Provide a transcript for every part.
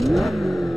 Yeah.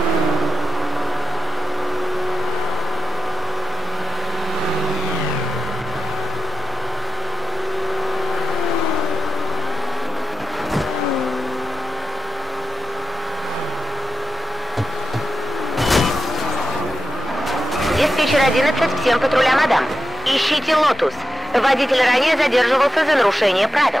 Диспетчер 11 всем патрулям Адам. Ищите Lotus. Водитель ранее задерживался за нарушение правил.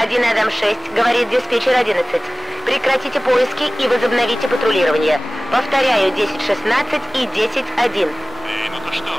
1 Адам 6, говорит диспетчер 11. Прекратите поиски и возобновите патрулирование. Повторяю, 10-16 и 10-1. Эй, ну ты что?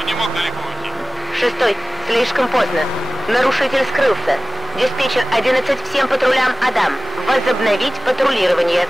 Он не мог далеко уйти. Шестой. Слишком поздно. Нарушитель скрылся. Диспетчер 11 всем патрулям Адам. Возобновить патрулирование.